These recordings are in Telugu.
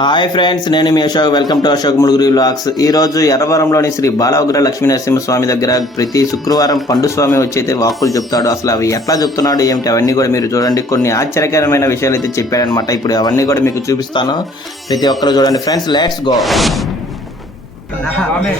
హాయ్ ఫ్రెండ్స్ నేను మీ Ashok. Welcome to Ashok Muduguri blogs ఈ రోజు ఎర్రవరంలోని శ్రీ బాలవగ్ర లక్ష్మీ నరసింహస్వామి దగ్గర ప్రతి శుక్రవారం పండు స్వామి వచ్చి అయితే వాక్కులు చెప్తాడు. అసలు అవి ఎట్లా చెప్తున్నాడు ఏమిటి అవన్నీ కూడా మీరు చూడండి. కొన్ని ఆశ్చర్యకరమైన విషయాలు అయితే చెప్పాడనమాట ఇప్పుడు అవన్నీ కూడా మీకు చూపిస్తాను. ప్రతి ఒక్కరు చూడండి. ఫ్రెండ్స్ లెట్స్ గో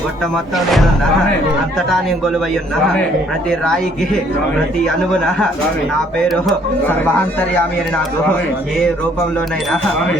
గుట్ట మొత్తం నేనున్నా అంతటా నేను గొలువయ్యున్నా ప్రతి రాయికి ప్రతి అణువున నా పేరు సర్వాంతర్యామి అని నాకు ఏ రూపంలోనైనా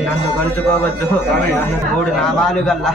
నన్ను కొలుచుకోవద్దు నన్ను మూడు నామాలు గల్ల.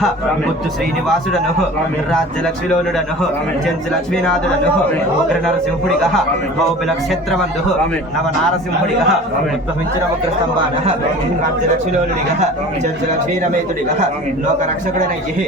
ముత్తు శ్రీనివాసుడను రాజ్యలక్ష్మిలోనుడను చెంచు లక్ష్మీనాథుడను ఉగ్ర నరసింహుడిగా బౌబిల క్షేత్రమందు నవ నారసింహుడిగా ఉద్భవించిన ఉగ్ర స్తంభాన రాజ్యలక్ష్మిలోనుడిగా చెంచు లక్ష్మీరమేతుడిగా లోక రక్షకుడనయ్యి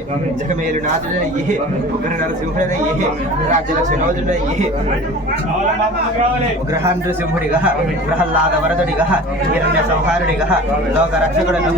మేలు నాథుడయ్యే ఉగ్ర నరసింహుడయ్యే నరసింహుడనయ్యి రాజ్యలక్ష్మీనోదుడనయ్యి ఉగ్రహానృసింహుడిగా ప్రహ్లాద వరదుడిగా హిరణ్య సంహారుడిగా లోక రక్షకుడను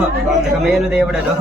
జగమేలు దేవుడను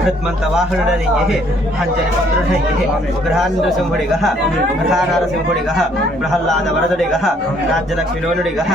హృత్మంత వాహనుడనయ్యి అంజని పుత్రుడనయ్యి ఉగ్రహానృసింహుడిగా ఉగ్రహానరసింహుడిగా ప్రహ్లాద వరదుడిగా రాజ్యలక్ష్మిలోనుడిగా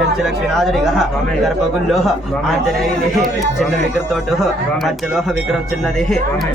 జంచలక్ష్మినాథుడిగా గర్భగుల్లో ఆంజనేయుని చిన్న విగ్రహతోటు మధ్యలోహ విగ్రహం చిన్నది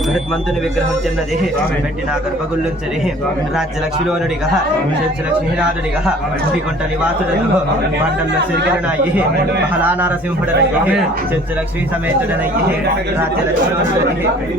హృత్మంతుని విగ్రహం చిన్నది పెట్టిన గర్భగుల్లుంచని రాజ్యలక్ష్మిలోనుడిగా లక్ష్మీనాథుడిగా శ్రీకొంట నివాసుడను మండలంలో సిరిగలనాయి బహలానారసింహుడనయ్యి చెంచులక్ష్మి సమేతుడనయ్యి.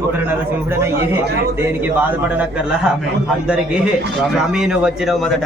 ఉగ్ర నరసింహుడనయ్యి. దేనికి బాధపడనక్కర్లా అందరికీ స్వామి. నువ్వు వచ్చిన మొదట.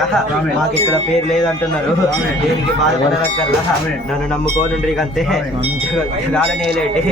మాకు ఇక్కడ పేరు లేదంటున్నారు. దేనికి బాధపడనక్కర్లా నన్ను నమ్ముకోనుండ్రి అంతే జగాలనేలేటి.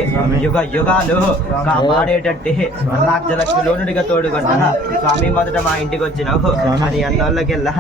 యుగ యుగాలు కాపాడేటట్టి రాజ్యలక్ష్మిలోనుడిగా తోడుగొంట స్వామి మొదట మా ఇంటికి వచ్చినావు. అని అన్నోళ్ళకెల్లా.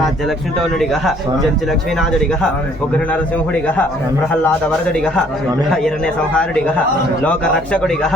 రాజ్యలక్ష్మి తోనుడిగా. జంచు లక్ష్మీనాథుడిగా ఉగ్ర నరసింహుడిగా ప్రహ్లాద వరదుడిగా ఇరణ్య సంహారుడిగా. లోక రక్షకుడిగా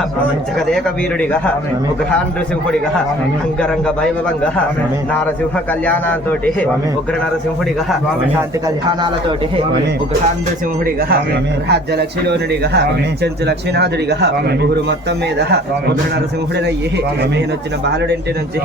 జగదేక వీరుడిగా ఉగ్రహాన్ నృసింహుడిగా అంగరంగ వైభవంగా. నారసింహ కళ్యాణాలతోటి. ఉగ్ర నరసింహుడిగా శాంతి కళ్యాణాలతోటి. ఉగ్రహాన్ నృసింహుడిగా రాజ్యలక్ష్మిలోనుడిగా చెంచు లక్ష్మీనాథుడిగా ఊరు మొత్తం మీద ఉగ్ర నరసింహుడినయ్యి నేను వచ్చిన బాలుడింటి నుంచి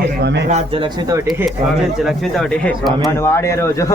రాజ్యలక్ష్మి తోటి చెంచు లక్ష్మి తోటి మనం వాడే రోజు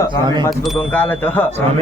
పసుపు కుంకాలతో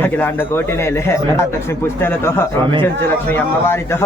అఖిలాండ కోటి నేలే లక్ష్మి పుస్తలతో చెంచు లక్ష్మి అమ్మవారితో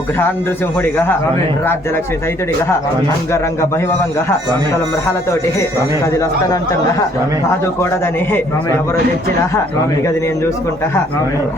ఉగ్రాన్ నృసింహుడిగా రాజ్యలక్ష్మి సైతుడిగా అంగరంగ వైభవంగా తలంబ్రహాలతోటి గదిలో వస్తానంటంగా ఆదుకూడదని ఎవరు తెచ్చినా గది నేను చూసుకుంటా.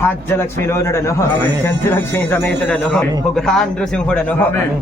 రాజ్యలక్ష్మి లోనుడను చెంచులక్ష్మి సమేతుడను ఉగ్రాన్ నృసింహుడను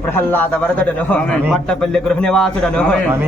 ప్రహ్లాద వరదుడను మట్టపల్లి గృహ నివాసుడను.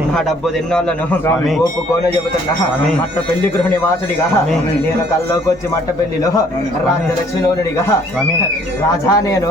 నా డబ్బు తిన్నోళ్ళను. ఒప్పుకోను చెబుతున్నా. మట్టపల్లి గృహ నివాసుడిగా. నేను కల్లోకి వచ్చి మట్టపల్లిలో రాజ్యలక్ష్మిలోనుడిగా రాజా నేను.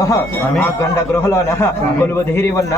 ఆ గండ గృహలోన కొలువు ధీరి ఉన్న.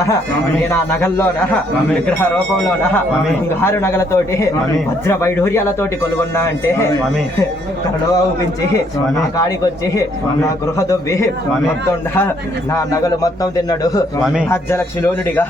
నేను ఆ నగల్లోన విగ్రహ రూపంలోన బంగారు నగలతోటి వజ్ర వైఢూర్యాలతోటి కొలువున్నా అంటే కరుణ ఊపించి నా కాడికి వచ్చి నా గృహ దొబ్బి మొత్తం నా- నగలు మొత్తం తిన్నాడు. రాజ్యలక్ష్మిలోనుడిగా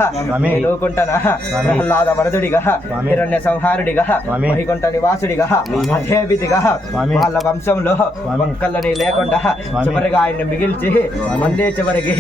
నేనుకుంటానా ప్రహ్లాద వరదుడిగా హిరణ్య సంహారుడిగా వైకుంఠ నివాసుడిగా అదే విధిగా వాళ్ళ వంశంలో ఒక్కళ్ళని లేకుండా చివరిగా ఆయన్ని మిగిల్చి మళ్ళీ చివరికి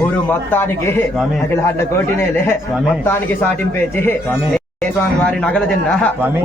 ఊరు మొత్తానికి అఖిలాండ కోటినేలే మొత్తానికి సాటింపేచి స్వామి వారి నగల తిన్నా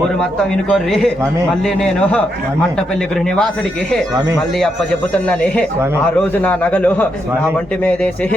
ఊరు మొత్తం వినుకోర్రి మళ్ళీ నేను మట్టపల్లి గృహ నివాసుడికి మళ్ళీ అప్ప చెబుతున్నానే. ఆ రోజు నా నగలు నా ఒంటి మీదేసి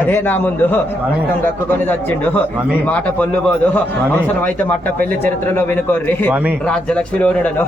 అదే నా ముందు రక్తం దక్కుకొని చచ్చిండు. ఈ మాట పొల్లుబోదు. అవసరం అయితే మట్టపల్లి చరిత్రలో వినుకోర్రి. రాజ్యలక్ష్మిలోనుడను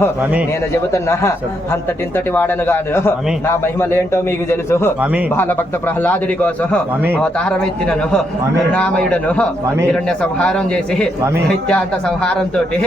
నేను చెబుతున్నా. అంతటింతటి వాడను గాను. నా మహిమలేంటో మీకు తెలుసు. బాలభక్త ప్రహ్లాదుడి కోసం అవతారం ఎత్తినను కరుణామయుడను హిరణ్య సంహారం చేసి నిత్యాంత సంహారం తోటి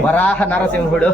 వరాహ నరసింహుడు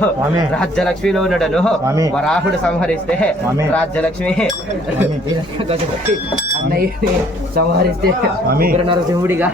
రాజ్యలక్ష్మిలోనుడను వరాహుడు సంహరిస్తే రాజ్యలక్ష్మి. గజపతి. అన్నయ్యని సంహరిస్తే ఉగ్ర నరసింహుడిగా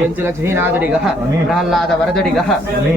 పెంచు లక్ష్మీనాథుడిగా ప్రహ్లాద వరదుడిగా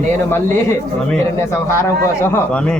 నేను మళ్ళీ హిరణ్య సంహారం కోసం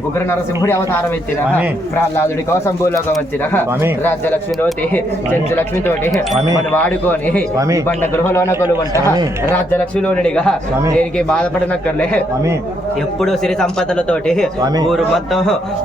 ఉగ్ర నరసింహుడి అవతారం ఎత్తిన ప్రహ్లాదుడి కోసం భూలోకం వచ్చిన రాజ్యలక్ష్మితోటి చెంచు లక్ష్మితోటి మనం వాడుకొని ఈ బండ గృహలోన కొలువంట రాజ్యలక్ష్మిలోనుడిగా దేనికి బాధ బాధపడనక్కర్లే ఎప్పుడు సిరి సంపదలతోటి. ఊరు మొత్తం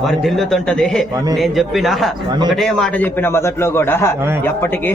వర్ధిల్లుతుంటది. నేను చెప్పిన. ఒకటే మాట చెప్పిన మొదట్లో కూడా. ఎప్పటికీ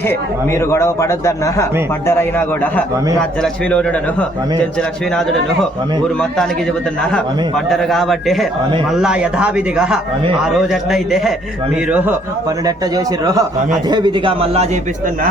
మీరు గొడవ పడొద్దన్నా స్వామి. పడ్డరైనా కూడా స్వామి. చెంచు లక్ష్మీనాథుడను. ఊరు మొత్తానికి చెబుతున్నా. పడ్డరు కాబట్టి. మళ్ళా యథావిధిగా. ఆ రోజు ఎట్టయితే. మీరు పనులెట్ట చేసిర్రో. అదే విధిగా మళ్ళా చేపిస్తున్నా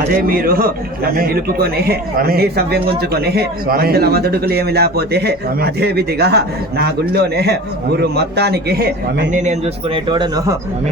అదే మీరు నన్ను నిలుపుకొని. అన్ని సవ్యంగా ఉంచుకొని. మధ్యలో మదడుకులు ఏమి లేకపోతే. అదే విధిగా నా గుళ్ళోనే ఊరు మొత్తానికి. అన్ని నేను చూసుకునేటోడను.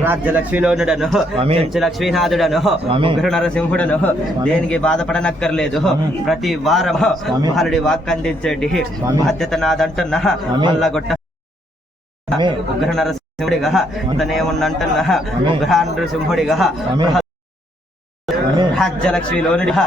రాజ్యలక్ష్మిలోనుడను. చెంచు లక్ష్మీనాథుడను. ఉగ్ర నరసింహుడను దేనికి బాధపడనక్కర్లేదు. ప్రతి వారం స్వామి. వారుడి వాక్ అందించండి. బాధ్యత నాదంటున్నా. మల్లగొట్ట ఉగ్ర నరసింహుడిగా స్వామి. ఉగ్ర నరసింహుడిగా రాజ్యలక్ష్మిలోనుడిగా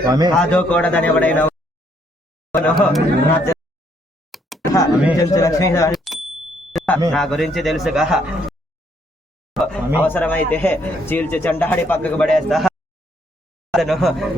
స్వామి. ఆదోకూడదని ఎవడైనా నా గురించి తెలుసుగా అవసరమైతే చీల్చి చండాడి పక్కకు పడేస్తా.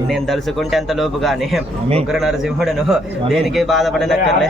నేను తలుసుకుంటే ఎంత లోపు గాని ఉగ్ర నరసింహుడను. దేనికి బాధపడనక్కర్లే.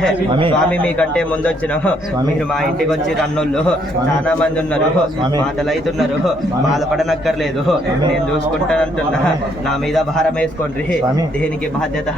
స్వామి. మీకంటే ముందు వచ్చిన స్వామి. మీరు మా ఇంటికి వచ్చి రన్నుళ్ళు. చాలా మంది ఉన్నారు. స్వామి. మాటలైతున్నారు. బాధపడనక్కర్లేదు. నేను చూసుకుంటానంటున్నా. నా మీద భారం వేసుకోండి. దేనికి బాధ్యత?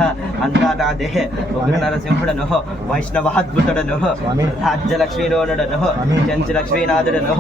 అంతా నాదే. ఉగ్ర నరసింహుడను. వైష్ణవాద్భుతుడను. రాజ్యలక్ష్మీలోనుడను. చెంచు లక్ష్మీనాథుడను.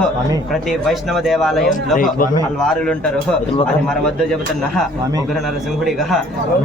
ప్రతి వైష్ణవ దేవాలయంలో స్వామి. అల్వారులు ఉంటారు అది మరవద్దు చెబుతున్నా. స్వామి. ఉగ్ర నరసింహుడిగా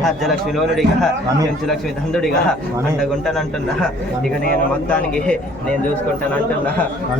రాజ్యలక్ష్మిలోనుడిగా లోనుడిగా చెంచు ధనుడిగా దందుడిగా అండగుంటానంటున్నా ఇక నేను మొత్తానికి నేను చూసుకుంటానంటున్నా.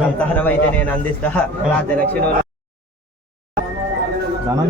సంతానం అయితే నేను అందిస్తా. రాజ్యలక్ష్మిలోను ధనం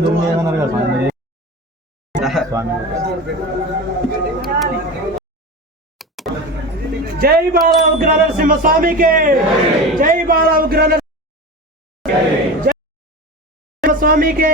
జై బాల ఉగ్ర నరసింహ స్వామికి. జై బాల ఉగ్ర నరసింహ స్వామికి.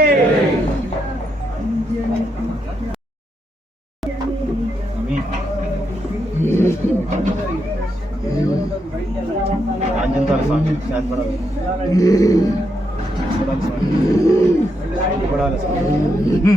స్వామి శాంతిపడాలి పడాలి స్వామి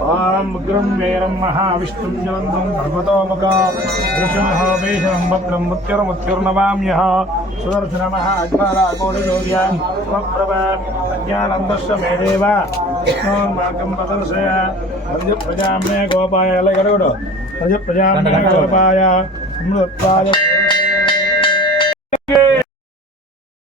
పారం ఉగ్రం వీరం మహావిష్ణుం జలంతం భగవతోముఖ విష్ణుః భీషణం భద్రం ముత్యుర్ముత్యుర్నమామ్యః సుదర్శనమः అజ్వాలాకోటిలోర్య స్వప్రభా అజ్ఞానందస్య మే దేవ కృష్ణోన్మార్గం ప్రదర్శయ ప్రజప్రజామ్నే గోపాయ ఎలా గడగడు ప్రజప్రజామ్నే గోపాయ అమృత్పాయ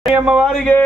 అమ్మవారిగే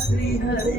శ్రీహరి